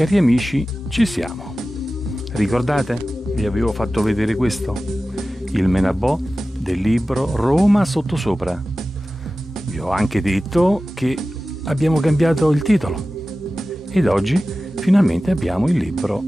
Cari amici, ci siamo. Ricordate? Vi avevo fatto vedere questo? Il menabò del libro Roma sottosopra. Vi ho anche detto che abbiamo cambiato il titolo ed oggi finalmente abbiamo il libro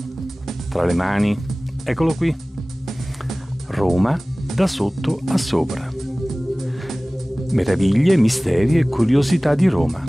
tra le mani. Eccolo qui. Roma da sotto a sopra. Meraviglie, misteri e curiosità di Roma,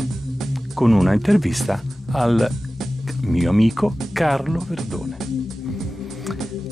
con una intervista al mio amico Carlo Verdone.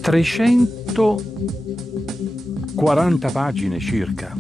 340 pagine circa,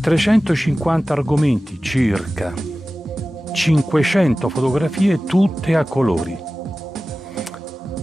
350 argomenti circa, 500 fotografie tutte a colori.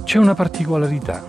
C'è una particolarità.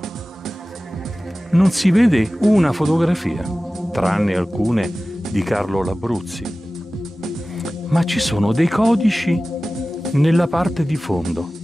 Non si vede una fotografia, tranne alcune di Carlo Labruzzi, ma ci sono dei codici nella parte di fondo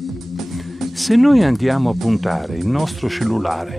se noi andiamo a puntare il nostro cellulare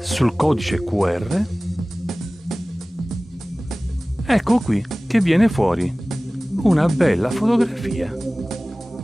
sul codice QR, ecco qui che viene fuori una bella fotografia,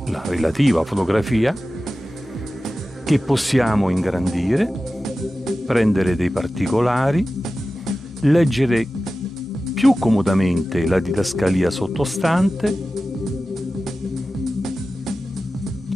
la relativa fotografia che possiamo ingrandire, prendere dei particolari, leggere più comodamente la didascalia sottostante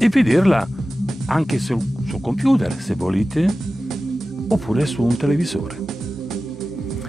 e vederla anche sul, sul computer se volete oppure su un televisore.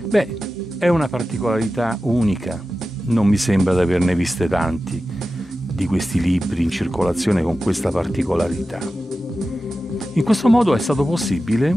Beh, è una particolarità unica, non mi sembra di averne viste tanti di questi libri in circolazione con questa particolarità. In questo modo è stato possibile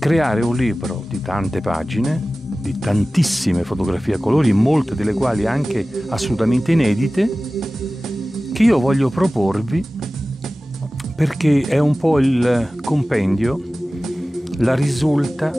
creare un libro di tante pagine, di tantissime fotografie a colori, molte delle quali anche assolutamente inedite, che io voglio proporvi perché è un po' il compendio, la risulta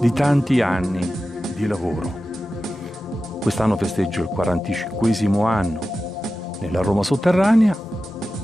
di tanti anni di lavoro. Quest'anno festeggio il 45 anno nella Roma sotterranea.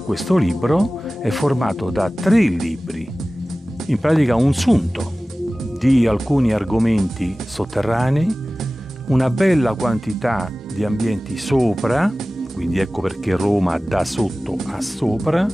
Questo libro è formato da tre libri, in pratica un sunto di alcuni argomenti sotterranei, una bella quantità di ambienti sopra, quindi ecco perché Roma da sotto a sopra,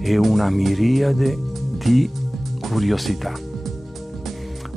e una miriade di curiosità.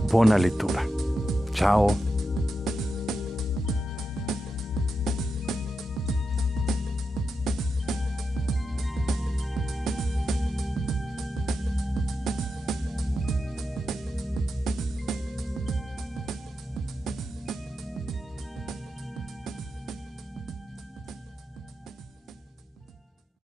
Buona lettura. Ciao.